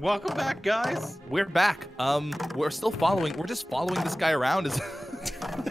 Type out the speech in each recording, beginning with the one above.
Welcome back, guys. We're back. Um, we're still following. We're just following this guy around. Is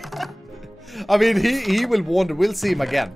I mean, he he will wander. We'll see him again.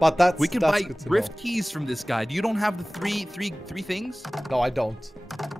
But that's we can that's buy good to rift know. keys from this guy. Do you don't have the three, three, three things. No, I don't.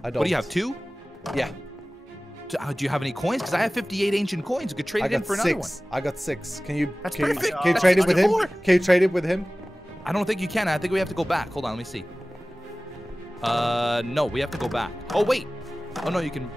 I don't. What do you have? Two? Yeah, Do, uh, do you have any coins? Because I have 58 ancient coins. You could trade I it in got for another one. six. I got six. Can you? That's can you- perfect. Can you trade it with him? Can you trade it with him? I don't think you can. I think we have to go back. Hold on, let me see. Uh, no, we have to go back. Oh wait. Oh no, you can.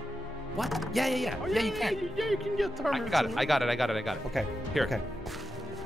What? Yeah, yeah, yeah. Oh, yeah, you can. Yeah, you can get I got it. I got it. I got it. I got it. Okay. Here. Okay.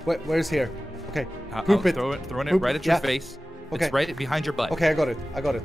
Where, where's here? Okay. Uh, Poop uh, it. Throw it. Throwing it Poop- right at yeah. your face. Okay. It's right behind your butt. Okay, I got it. I got it.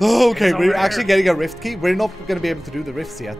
Oh, okay, It's we're over actually here. getting a rift key. We're not gonna be able to do the rifts yet.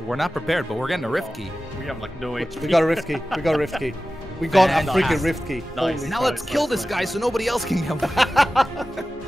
We're not prepared, but we're getting a rift Oh. key. We have like no HP. We got a rift key. We got a rift key. We got a freaking Fantastic. rift key. Nice. Now crap. let's kill this guy so nobody else can get one.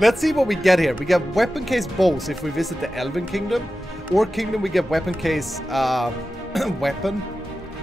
Let's see what we get here. We get weapon case bows if we visit the Elven Kingdom. Or Kingdom, we get weapon case um, weapon.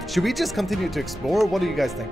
Should we just continue to explore? What do you guys think?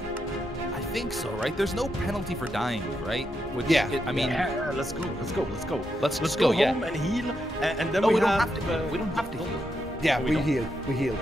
I think so, right? There's no penalty for dying, right? Which, Yeah. it- I mean, yeah, yeah, let's go. Let's go. Let's go. let's Let's just go, go. Yeah. and heal, and, and then No, we, we don't have, have to. uh, We don't have to heal. Yeah, we, we heal. We heal.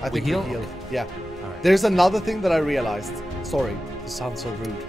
I think we heal? heal. Yeah. Alright. There's another thing that I realized. Sorry, this sounds so rude.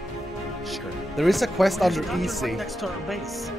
Sure. There is a quest There's a under dungeon easy. right next to our base.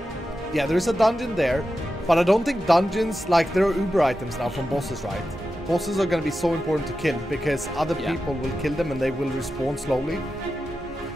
Yeah, there is a dungeon there, but I don't think dungeons like there are Uber items now from bosses, right? Bosses are gonna be so important to kill because other Yeah. people will kill them and they will respawn slowly.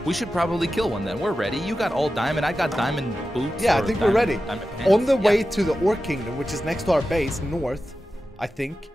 We should probably kill one then. We're ready. You got all diamond. I got diamond boots. Yeah, I or think we're ready. On the Yeah. way to the Orc Kingdom, which is next to our base, north, I think,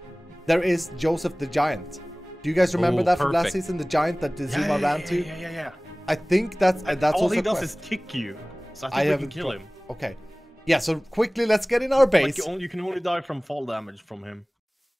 there is Joseph the Giant. Do you guys remember Oh, that from last season? The giant that Yeah, Xisuma yeah, ran yeah, to? yeah, yeah, yeah. I think that's uh, that's All also he does quest. is kick you. So I think I we can haven't kill him. Okay. Yeah, so quickly, let's get in our Like base. you, only, you can only die from fall damage from him.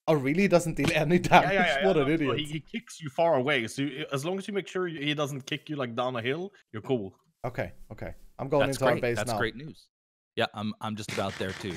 Oh, really? He doesn't deal any damage? yeah, yeah. what yeah, an no, idiot. He, he kicks you far away. So you, as long as you make sure he doesn't kick you like down a hill, you're cool. Okay, okay. I'm going That's into our base That's now. That's great news. Yeah, I'm. I'm just about there too.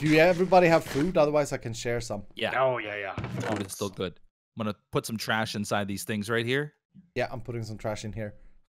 Do you everybody have food? Otherwise, I can share some. Yeah, Oh yeah, yeah. food is still good. I'm gonna put some trash inside these things right here. Yeah, I'm putting some trash in here.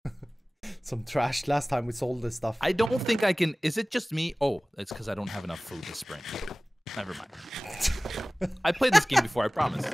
some trash. Last time we sold this stuff. I don't think I can. Is it just me? Oh, it's because I don't have enough food to sprint. Never mind. I played this game before. I promise.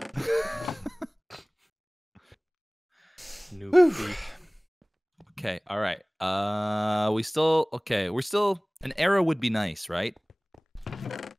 Okay. All right. Uh, we still okay. We're still an arrow would be nice, right?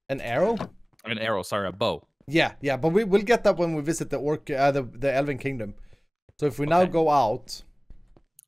An arrow? An arrow. Sorry, a bow. Yeah, yeah, but we will get that when we visit the orc, uh, the the Elven Kingdom. So if we now go out,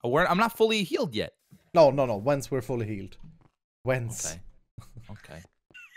Oh, we're, I'm not fully healed yet. no, no, no. Once we're fully healed. Whence? Okay. Okay.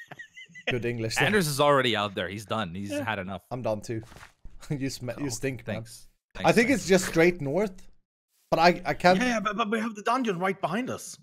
Good English. there. Anders is already out there. He's done. He's had enough. I'm done too. you sm- you Oh, stink, man. Thanks. I think thanks. it's just straight north, but I I can't. Yeah, yeah, but, but we have the dungeon right behind us.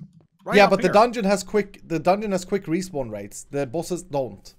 Right yeah, up but the dungeon has quick. The dungeon has quick respawn rates. The bosses don't.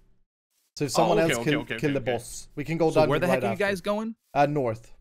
So if someone Oh, okay, else okay, kill okay, kill okay, the okay. boss, we can go So dungeon where the heck right are you after. guys going? Uh, north.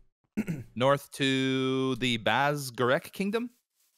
North to the Baz Garek Kingdom.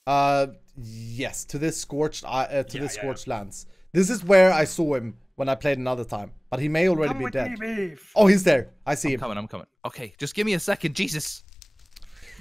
Uh, yes, to this scorched uh, uh, to Yeah, this yeah, scorched lands. This is where I saw him when I played another time, but he may already Come be with dead. me, beef. Oh, he's there. I see I'm him. coming. I'm coming. Okay, just give me a second. Jesus.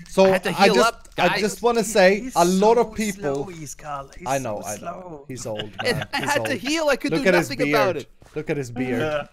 So I I just, up, I just want to say He's a lot so of people. slow, Iskall. He's I know, so I know. slow. He's old. I Man. He's had to heal. I could Look do at his nothing about beard. it. Look at his beard.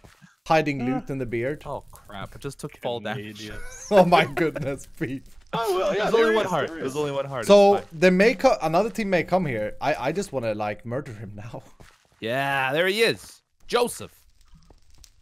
Yeah. Hiding loot in the beard. Oh crap! I just took fall damage. Oh my goodness, Pete. Oh well, yeah. There's only there one heart. there There's only one heart. So it's fine. they may co- another team may come here. I I just want to like murder him now. yeah, there he is, Joseph.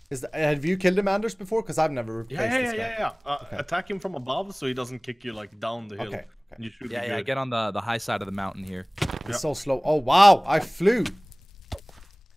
Is that, have you killed him, Anders, before? Because I've never replaced Yeah, yeah, this yeah, guy. yeah. yeah. Uh, Okay. Attack him from above so he doesn't kick you like down the hill. Okay, okay. You should Yeah, yeah. good. Get on the the high side of the mountain here. He's so slow. Oh wow, I flew.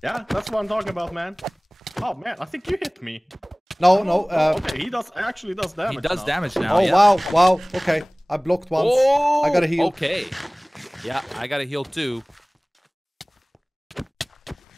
Yeah, that's what I'm talking about, man. Oh man, I think you hit me. No, no. Oh, Uh, okay, he does actually does damage. He does now. damage now. oh yeah. wow, wow. Okay, I blocked once. Oh, I gotta heal. Okay. Yeah, I gotta heal too.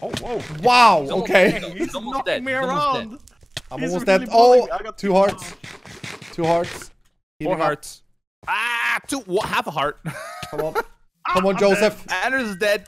Oh whoa. Wow. He's Okay. dead. He's, He's almost knocking dead. me around. dead. I'm He's almost really dead. bullying Oh. I got two two hearts. Two hearts. Four Healing up. hearts. Ah, two. wha- half a heart. Come on. Come on, Joseph. Anders is dead.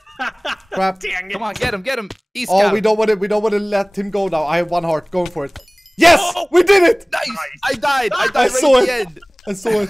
Crap. Dang it. Come on, get him, get him. He's Oh, got we him. don't want to. We don't want to let him go now. I have one heart. Going for it. Yes, Oh! we did it. Nice. I died. I died I right saw at it. end. I saw it.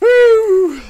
Woo.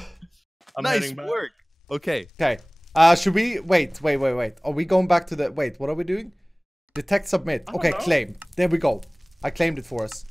I'm nice heading work. Okay. Okay. Uh, should we wait? Wait, wait, wait. Are we going back to the? Wait, what are we doing? Detect, submit. Okay, know. claim. There we go. I claimed it for us.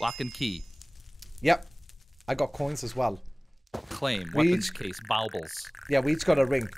Lock and key. Yep. I got coins as well. Claim. We Weapons each- case. Baubles. Yeah, we each got a ring.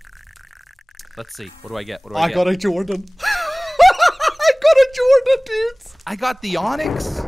Let's see. What do I get? What do I, I get? got a Jordan. I got a Jordan, dudes. I got the Onyx.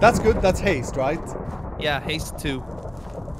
That's good. That's haste, right? Yeah, haste two.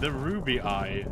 The ruby eye.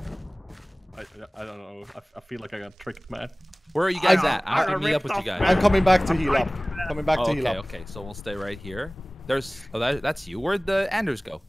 I, I don't know. I, I feel like I got tricked, man. Where are you guys I- at? I, I, I meet up with you guys. I'm coming back to heal up. Coming back Oh, to heal up. okay, up. okay. So we'll stay right here. There's. Oh, that, that's you. Where'd the Anders go?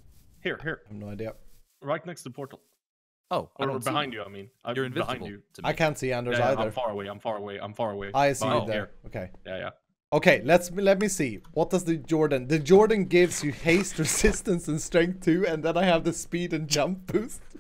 Here, here, I have no idea. right next to the portal. Oh, I Or don't see behind you. I mean, I'm You're behind invisible you. to me. I can't see Anders Yeah, yeah, either. I'm far away. I'm far away. I'm far away. I see Behind you there. here. Okay. Yeah, yeah. Okay, let's let me see. What does the Jordan? The Jordan gives you haste, resistance, and strength too, and then I have the speed and jump boost.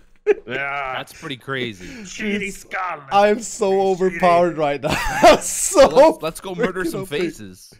Yeah. That's pretty crazy. shitty skull. I'm so overpowered right now. so So let's, let's go murder some faces.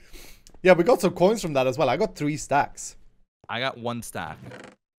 Yeah, we got some coins from that as well. I got three stacks. I got one stack.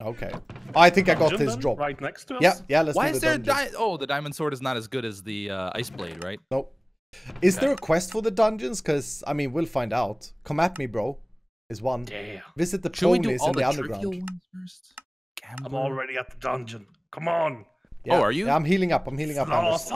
Okay. I think I got Dungeon this then, drop. right next to us. Yeah, yeah. Let's Why do is the there a dungeon. di- Oh, the diamond sword is not as good as the uh, ice blade, right? Nope. Is Okay. there a quest for the dungeons? Because I mean, we'll find out. Come at me, bro. Is one. Damn. Visit the Should we ponies in the, the underground. trivial ones first? I'm already at the dungeon. Come on. Yeah. Oh, are you? Yeah, I'm healing up. I'm healing up. Anders.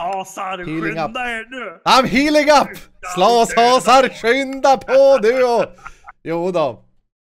Healing up. nu. I'm healing up! Slåshasar, skynda på du! Jo då.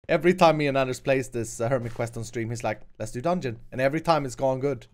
Every time me and Anders plays this uh, Hermit quest on stream, he's like, let's do dungeon. And every time it's gone good.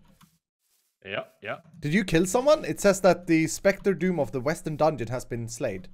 Yeah, yeah. Did you kill someone? It says that the Spectre Doom of the Western Dungeon has been slayed.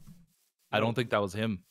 I don't think that was him.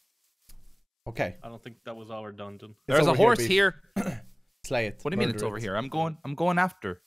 Okay. I don't think that was our dungeon. It's There's a over here, horse here. Slay it. What do you mean Murder it's over here? I'm going. I'm going after.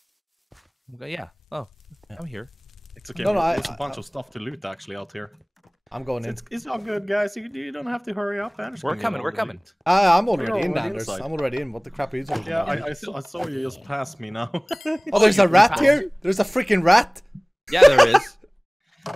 Okay, yeah. Oh, I'm here. It's okay. No, no, There's a I- bunch of stuff to loot actually out here. I'm going in. It's, it's all good, guys. You, you don't have to hurry up. Anders We're coming, we're coming. loot. Ah, I'm already You're in, already Anders. inside. I'm already in. What the crap are you talking Yeah, about? I, I, saw, I saw you just pass me now. oh, there's a rat here? There's a freaking rat? Yeah, there is.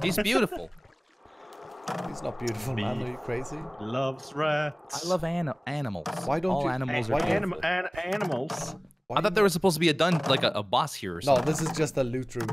He's beautiful. He's not beautiful, man. Are you crazy? Loves rats. I love an- animals. Why don't All you- animals why are. Anim- an- animals. Why I thought there was supposed to be a dun like a, a boss here or something. No, this is just a loot room.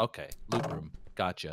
Okay, loot room. Gotcha.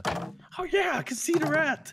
Oh yeah, I can see the rat.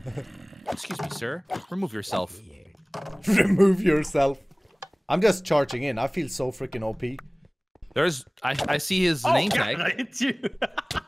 Excuse me, sir. Remove yourself. Remove yourself. I'm just charging in. I feel so freaking OP. There's. I, I see his oh, name God, tag. I hit you.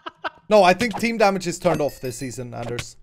No, I think team damage is turned off this season, Anders.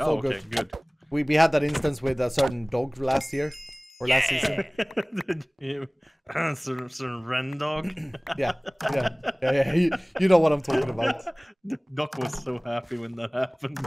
oh, good. okay, good. We we had that instance with a certain dog last year or last season. you, Sir, Sir Rendog. Yeah, yeah, yeah, yeah. You, you know what I'm talking about. Doc was so happy when that happened.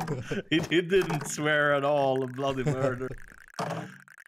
he, he didn't swear at all A bloody murder.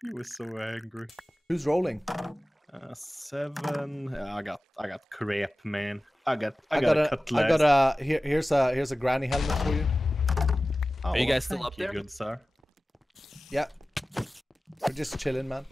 he was so angry. Who's rolling? Uh, seven. Yeah, I got I got crepe, man. I got I, I got, got a a, cutlass. I got a here. Here's a here's a granny helmet for you. Oh, Are you guys still thank up you, there? Good sir. Yeah, we're just chilling, man.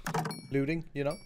Looting, you know.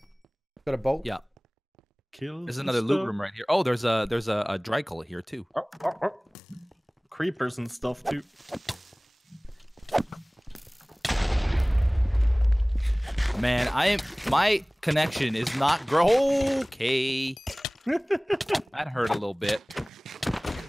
Got a bow. Yeah. Kill. There's some another loot room right here. Oh, there's a there's a, a Drykel here too. Oh, oh, oh. Creepers and stuff too. Man, I am my connection is not grow. Okay. that hurt a little bit.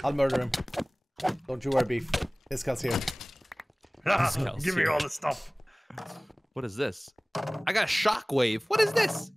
I'll murder him. Don't you worry, beef. This guy's here. Ah, Scout's Give me all the stuff. What is this? I got a shockwave. What is this?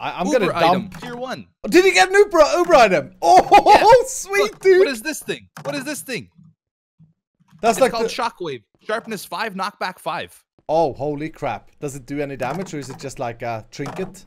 I, I'm Uber gonna item, dump. tier one. Oh, did he get an Uber, Uber item? Oh, Yeah. sweet Look, dude. What is this thing? What is this thing? That's It's like called the... shockwave. Sharpness five, knockback five. Oh, holy crap! Does it do any damage, or is it just like a trinket?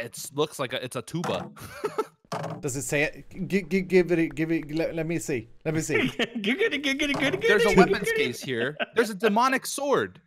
It looks like a, it's a tuba. Does it say it? Give, give, give it, give it. Let, let me see. Let me see. There's a weapons case here. There's a demonic sword.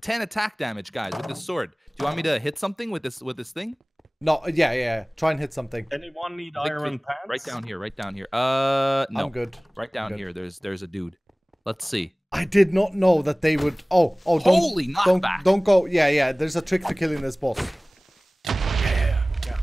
10 attack damage, guys, with this sword. Do you want me to hit something with this with this thing? No, yeah, yeah. yeah. Try and hit something. Anyone need Click, iron click, pants? Right down here, right down here. Uh no. I'm good. Right down good. here. There's there's a dude. Let's see. I did not know that they would. Oh, oh, don't, Holy don't, knockback. don't go. Yeah, yeah. There's a trick to killing this boss.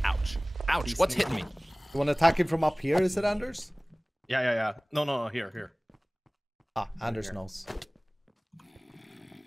Ouch. Ouch. What's hitting me? You want to attack him from up here? Is it Anders? Yeah, yeah, yeah. No, no, no. Here, here. Ah, Anders here. knows.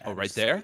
Oh, right there?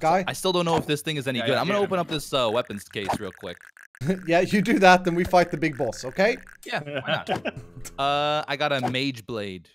Guy, I still don't know if this thing is any Yeah, good. yeah, I'm gonna yeah. open up this uh, weapons case real quick. yeah, you do that, then we fight the big boss, okay? Yeah, why not? uh, I got a mage blade.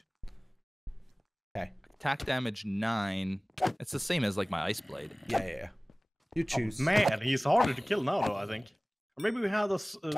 Okay. Attack damage nine. It's the same as like my ice blade. Yeah, yeah, yeah. You choose. Oh, Man, he's harder to kill now, though. I think. Or maybe we had a, s- uh,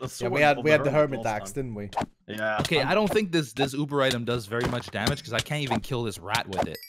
a yeah, we had we had the hermit last axe, didn't we? Yeah. Okay, I'm- I don't think this this Uber item does very much damage because I can't even kill this rat with it.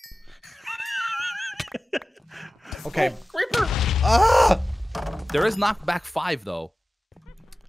Okay. Creeper. Ah! There is knockback five though.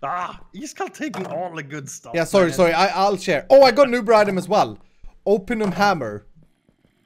Ah, he's still taking all the good stuff. Yeah, sorry, man. sorry. I I'll share. Oh, I got an Uber item as well. Openum hammer.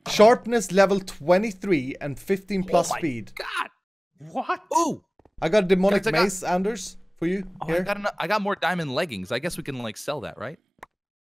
Sharpness level 23 and 15 plus oh my speed. God. What? Ooh. I got a demonic Guys, I got- mace, Anders, for you. Oh, I Here. got ano- I got more diamond leggings. I guess we can like sell that, right?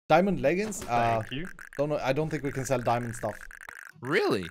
Diamond leggings. Uh, Thank you. don't know. I don't think we can sell diamond stuff. Really?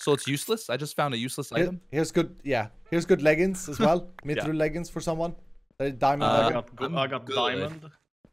So it's useless? I just found a useless Here- item. here's good. Yeah, here's good leggings as well. Mithril leggings for someone. Uh, diamond Uh, I got, go- I'm got diamond.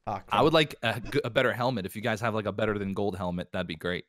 Ah, I would like a better helmet. If you guys have like a better than gold helmet, that'd be great.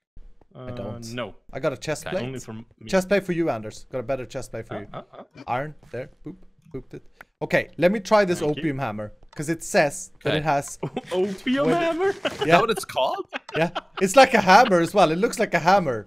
Uh, don't. No, I got a chest Okay. plate. only from me. Chest plate for you, Anders. Got a better chest plate for you. Uh, uh, Iron. There. Boop. Booped it. Okay, let me try this Thank you. opium hammer. Because it says that it has. uh. Opium When- hammer. Is Yeah, that what it's called? yeah. It's like a hammer as well. It looks like a hammer.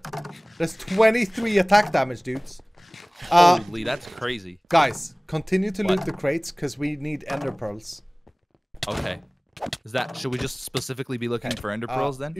There's 23 attack damage, dudes. Uh, Holy, that's crazy. guys, continue to loot the crates because we need ender pearls. Okay. Is that should we just specifically be looking for ender Uh, pearls then?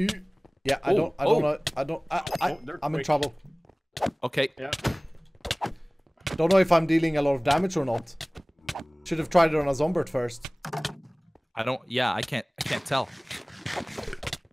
Yeah, I Oh, don't. I don't oh. know. I don't. I, I, oh, I'm in trouble. Okay. yeah. Don't know if I'm dealing a lot of damage or not. Should have tried it on a zombert first. I don't yeah, I can't I can't tell.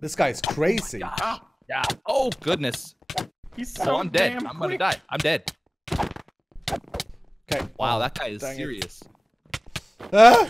This guy is crazy. Ah, Yeah. Oh goodness. he's so Oh, I'm dead. damn I'm gonna die. I'm dead. Okay. Wow, Oh, that guy is dang it. serious. Ah!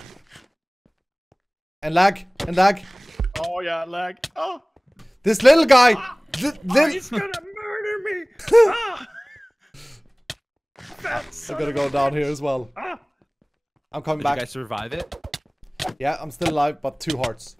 And lag. And lag. Oh yeah, lag. Oh, This little guy. Th- oh he's gonna murder me. ah. Fat I son gotta go down here as well. I'm coming Did back. you guys survive it? Yeah, I'm still alive, but two hearts.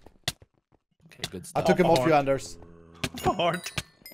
Okay, good I took him off you, heart. Anders. Hard.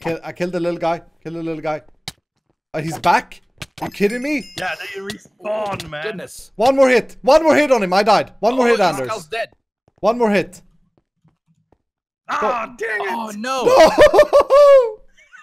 Kill, I killed the little guy. Killed the little guy. Uh, he's back? Are you kidding me? Yeah, they respawn, man. Goodness. One more hit. One more hit on him. I died. One more oh, hit, this Anders. guy's dead. One more hit. Ah, dang it. Oh no.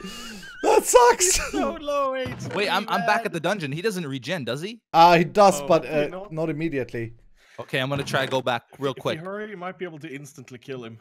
that sucks. So low HP. Wait, I'm I'm back at the dungeon. He doesn't regen, does he? Uh, he does, Oh, but uh, no. not immediately. Okay, I'm gonna try to go back real If quick. you hurry, you might be able to instantly kill him.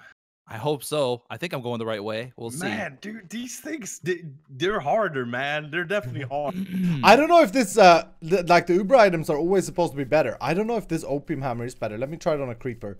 I hope so. I think I'm going the right way. We'll see. Man, dude, these things, they, they're harder, man. They're definitely hard. I don't know if this, uh, th- like the Uber items are always supposed to be better. I don't know if this opium hammer is better. Let me try it on a creeper.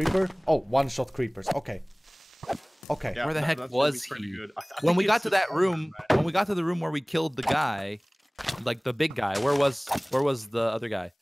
Creeper? Oh, one shot creepers. Okay. Okay. Yeah, Where the that- heck that's gonna be was he? good. I- I when we got to that room, man. when we got to the room where we killed the guy, like the big guy, where was where was the other guy?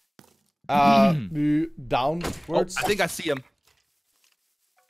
Uh, Hmm. do Oh, downwards. I think I see him.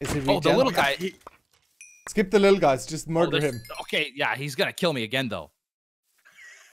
Is he Oh, the little guy. He- Skip the little guys. Just Oh, murder there's- him. Okay, yeah, he's gonna kill me again though.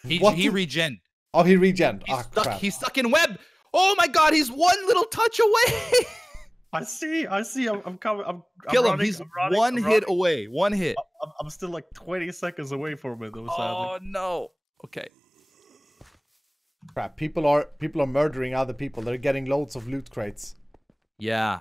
He What he the- regen. Oh, he regen. He's Ah, stuck. crap. He's stuck in web. Oh my god, he's one little touch away. I see, I see. I'm, I'm coming. I'm, I'm Kill him. running, He's running, one hit away. One hit. I'm, I'm still like 20 seconds away from it, though, sadly. Oh no. Okay. Crap. People are people are murdering other people. They're getting loads of loot crates. Yeah.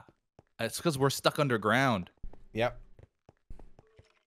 It's because we're stuck underground. Yep.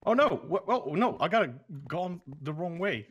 Oh no! Well, well, no, I gotta gone the wrong way.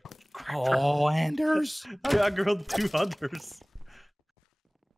Oh, Anders. I I grilled two others.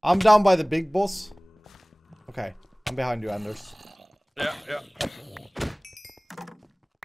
I'm down by the big boss. Okay. I'm behind you, Anders. Yeah, yeah.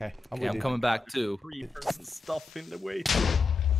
Okay. I'm Okay, with I'm you. coming back too. Creepers and stuff in the way.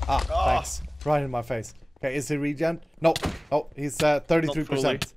Ah, Ah. thanks. Right in my face. Okay, is he regen? No. Oh, he's uh, 33%.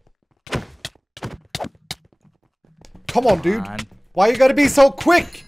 Come on, dude. On. Why you gotta be so quick?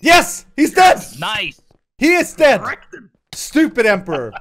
Yes! He's dead! Nice. He is dead! Him. Stupid Emperor.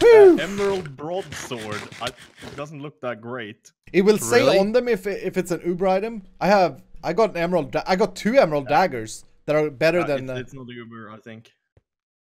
Woo! Emerald broadsword. I, it doesn't look that great. It will say Really? on them if if it's an Uber item. I have I got an emerald. I got two emerald daggers that are better Uh, than it's, uh, it's not Uber, I think.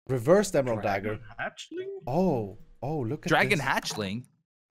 reversed emerald dagger. Dragon Hatchling? Oh, oh, look at Dragon this. hatchling.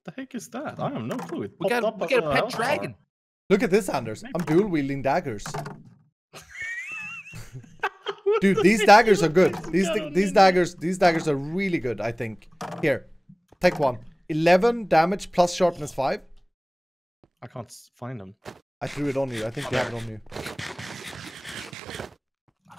The heck is that? I have no clue. It We got up we got a pet health bar. dragon. Look at this, Anders. I'm dual wielding daggers. Dude, these daggers are good. These got these daggers these daggers are really good. I think. Here, take one. 11 damage plus sharpness five. I can't find them. I threw it on you. I think you have it on you.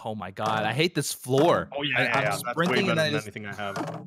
Oh my god, I hate this floor. Oh yeah, I, yeah, I'm yeah. That's way better than anything I have.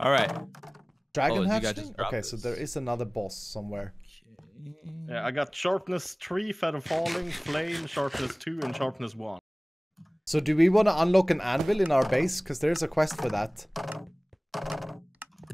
All right. Dragon Oh, you guys hatchling? just dropped Okay, so there is another boss somewhere. Yeah, I got sharpness three, feather falling, flame, sharpness two, and sharpness one. So do we want to unlock an anvil in our base? Because there's a quest for that.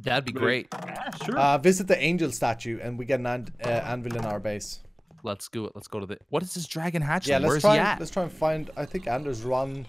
That'd be great. Yeah, sure. Uh, visit the angel statue and we get an an- uh, anvil in our base. Let's do it. Let's go to the. What is this dragon hatchling? Yeah, let's Where's try. he and- at? Let's try and find. I think Anders run.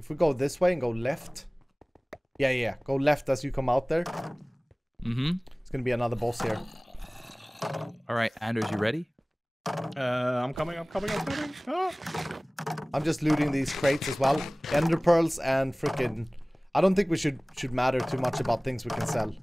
If we go this way and go left. Yeah, yeah. Go left as you come out there. Mm-hmm. It's gonna be another boss here. All right, Anders, you ready? uh, I'm coming, I'm coming, I'm coming. Ah. I'm just looting these crates as well. Ender pearls and freaking. I don't think we should should matter too much about things we can sell.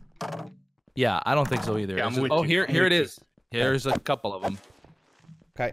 Yeah, I don't think so either. Yeah, just- oh, here, I'm here it with Here's a couple of them. Okay.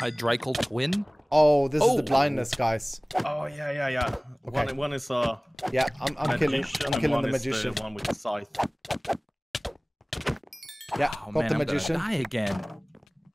A Drykel twin. Oh, this is the Oh. blindness, guys. Oh yeah, yeah, yeah. Okay. One, one is uh, Yeah, I'm, I'm killing. I'm killing one the is magician. The one with the scythe. Yeah, Oh got man, the I'm magician. die again.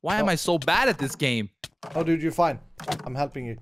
Why am Oh. I so bad at this game? Oh, dude, you're fine. I'm helping you.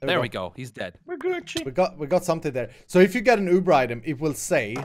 There we go. He's dead. We're good, We got we got something there. So if you get an Uber item, it will say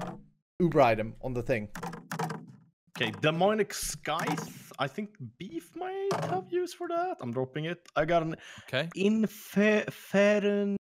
Uber item on the thing. Okay, demonic scythe. I think beef might have use for that. I'm dropping it. I got an Okay. inferno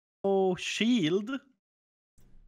shield.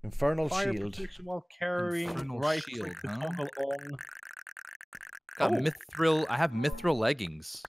Infernal Fire shield. protection while carrying. Infernal right shield, click to huh? toggle on. Got Oh. mithril. I have mithril leggings.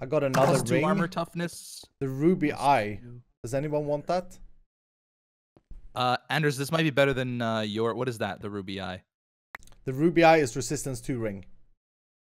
I got another Plus two ring. armor toughness. The ruby eye. Does anyone want that? Uh, Anders, this might be better than uh, your. What is that? The ruby eye. The ruby eye is resistance 2 ring.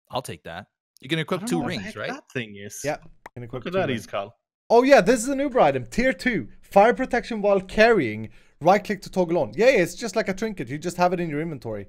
I'll take that. You can I equip don't two know what the rings, heck right? That thing is. Yeah. Can equip Look at two that, rings. he's Cal. Oh yeah, this is an Uber item. Tier 2. Fire protection while carrying. Right click to toggle on. Yeah, yeah, it's just like a trinket. You just have it in your inventory.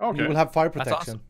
Okay. You will have fire That's protection.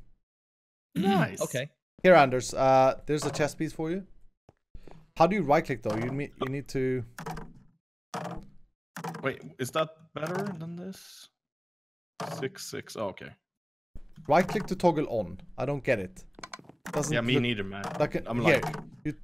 Nice. Okay. Here, Anders. Uh, there's a chest piece for you. How do you right click though? You need you need to. Wait, is that better than this? Six six. Oh, okay. Right click to toggle on. I don't get it. Doesn't Yeah, me look neither, man. like a- I'm here, like, you,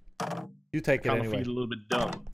you take it kind of anyway. feel a little bit dumb.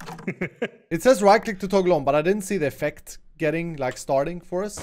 It says right click to toggle on, but I didn't see the effect getting like starting for us.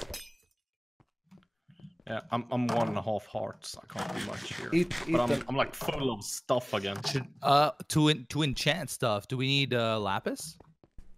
Yeah, I'm I'm one and a half hearts. I can't do much here. Eat, eat but I'm, them. I'm like full of stuff again. Uh to en- to enchant stuff? Do we need uh lapis?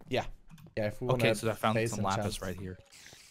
Yeah, yeah. If we Okay, so I found some lapis chance. right here.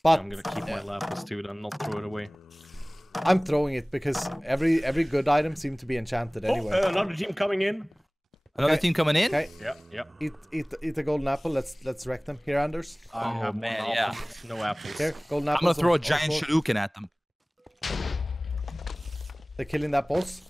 But I'm gonna keep my lapis too, then not throw it away. I'm throwing it because every every good item seems to be enchanted anyway. Oh, uh, another team coming in. Another Okay. team coming in. okay, Yeah, yeah. eat eat eat a golden apple. Let's let's wreck them. Here, Anders. I Oh, have one man, apple, yeah. No apples. Here, golden apples. I'm gonna throw a on- on the giant floor. shuriken at them. They're killing that boss.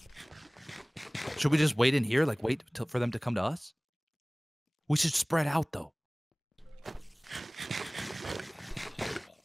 Should we just wait in here? Like wait till, for them to come to us? We should spread out though.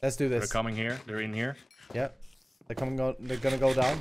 Let's do this. They're coming here. They're in here. Yeah, they're coming. Go, they're gonna go down.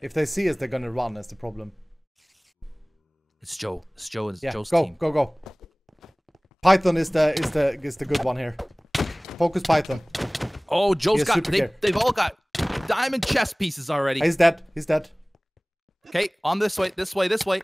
If they see us, they're gonna run. That's the problem. It's Joe. It's Joe and Yeah, Joe's go team. go go. go. Python is the is the is the good one here. Focus Python. Oh, Joe's has got. They, they've all got diamond chest pieces already. He's dead. He's dead. Okay, on this way, this way, this way.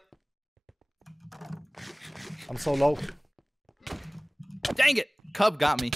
I'm so low. Dang it! Cub got me.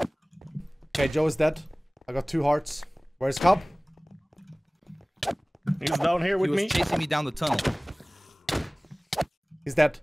Okay, Joe is dead. I got two hearts. Where's Cub? He's down here with He was me. chasing me down the tunnel. He's dead.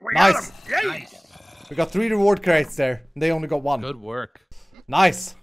We got Nice. We got three reward crates there. And they only got one. Good work. Nice.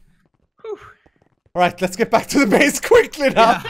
All right, let's get back to the base quickly now.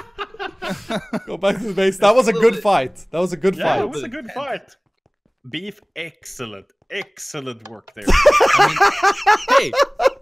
Go back to the base. That was a good fight. That was a good fight. Yeah, it was a good fight. Beef, excellent, excellent work there. Hey,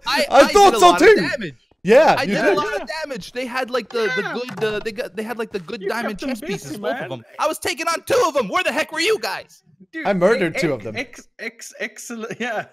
I, I thought did a so lot too. Of damage. Yeah, I you did, did. a lot of damage. They had like the, the good uh, they got they had like the good You diamond kept chest busy, pieces, both of them. I was taking on two of them. Where the heck were you guys? Dude, I murdered two of them. Ex, ex, excellent. Yeah.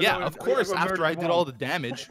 Yeah, No, of I- I course. After I did one. all the damage.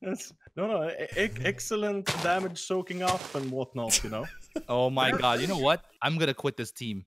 That's, no, no, e- e- excellent damage soaking up and whatnot. You know. oh my god! You know what? I'm gonna quit this team.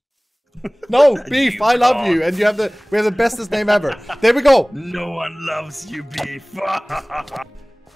No, beef. You I love you, can't. and you have the we have the bestest name ever. There we go. no one loves you, beef.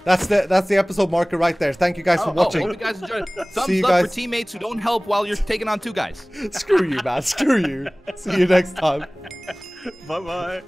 That's the that's the episode marker right there. Thank you guys for Oh, oh, watching. hope you guys enjoyed. Thumbs you up guys. for teammates who don't help while you're taking on two guys. Screw you, man. Screw you. See you next time. Bye bye.